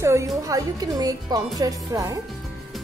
show you how you can make pomfret fry.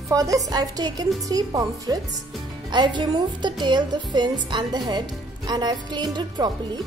For this I've taken 3 pomfrets. I've removed the tail, the fins and the head and I've cleaned it properly.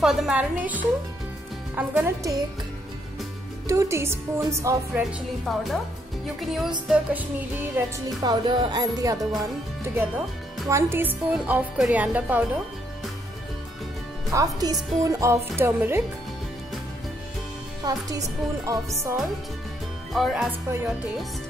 For the marination, I'm gonna take 2 teaspoons of red chili powder. You can use the Kashmiri red chili powder and the other one together. 1 teaspoon of coriander powder. Half teaspoon of turmeric. Half teaspoon of salt or as per your taste.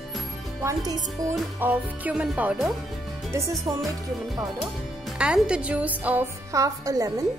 1 teaspoon of cumin powder. This is homemade cumin powder. And the juice of half a lemon.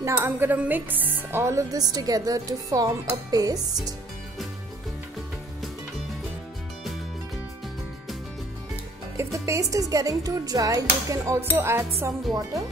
Now I'm gonna mix all of this together to form a paste. If the paste is getting too dry, you can also add some water.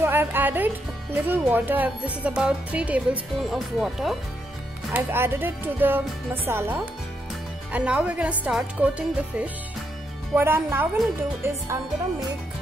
So I've added little water, this is about 3 tablespoons of water. I've added it to the masala and now we're gonna start coating the fish. What I'm now gonna do is I'm gonna make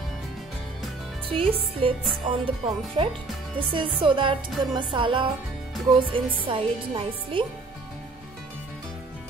three slits on the pomfret. This is so that the masala goes inside nicely.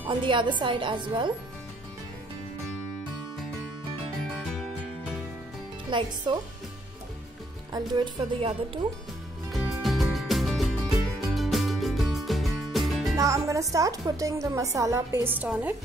On the other side as well. Like so. I'll do it for the other two. Now I'm gonna start putting the masala paste on it.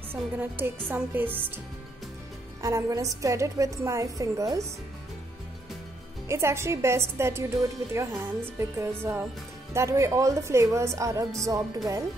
So I'm gonna take some paste and I'm gonna spread it with my fingers. It's actually best that you do it with your hands because uh, that way all the flavors are absorbed well.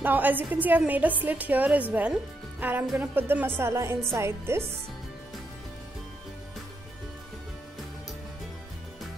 Now as you can see I've made a slit here as well and I'm gonna put the masala inside this.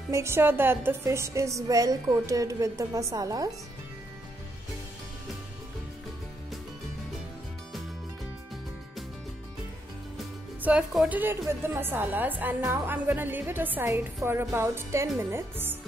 Make sure that the fish is well coated with the masalas. So I've coated it with the masalas and now I'm gonna leave it aside for about 10 minutes.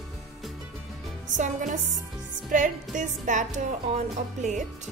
So I'm gonna spread this batter on a plate.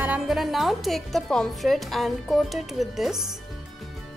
And I'm gonna now take the pomfret and coat it with this.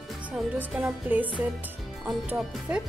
So I'm just gonna place it on top of it.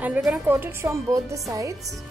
And we're gonna coat it from both the sides.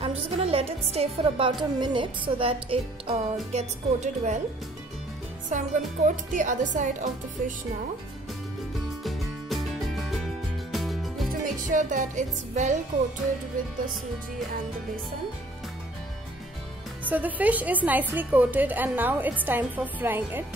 I'm just gonna let it stay for about a minute so that it uh, gets coated well. So I'm gonna coat the other side of the fish now. Sure that it's well coated with the suji and the besan. So the fish is nicely coated and now it's time for frying it.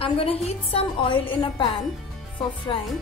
I'm gonna heat some oil in a pan for frying.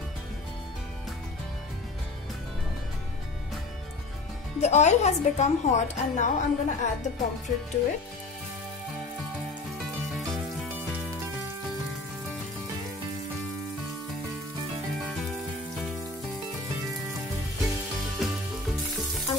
The oil has become hot and now I'm gonna add the pomfret to it.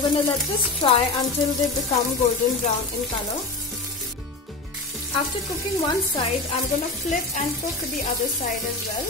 I'm gonna let this fry until they become golden brown in color. After cooking one side, I'm gonna flip and cook the other side as well.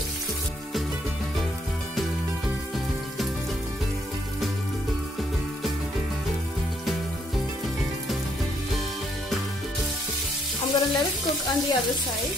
I'm gonna let it cook on the other side.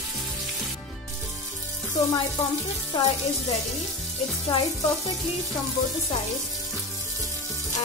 So my pomfret fry is ready. It's fried perfectly from both the sides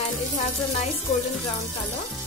and it has a nice golden brown color.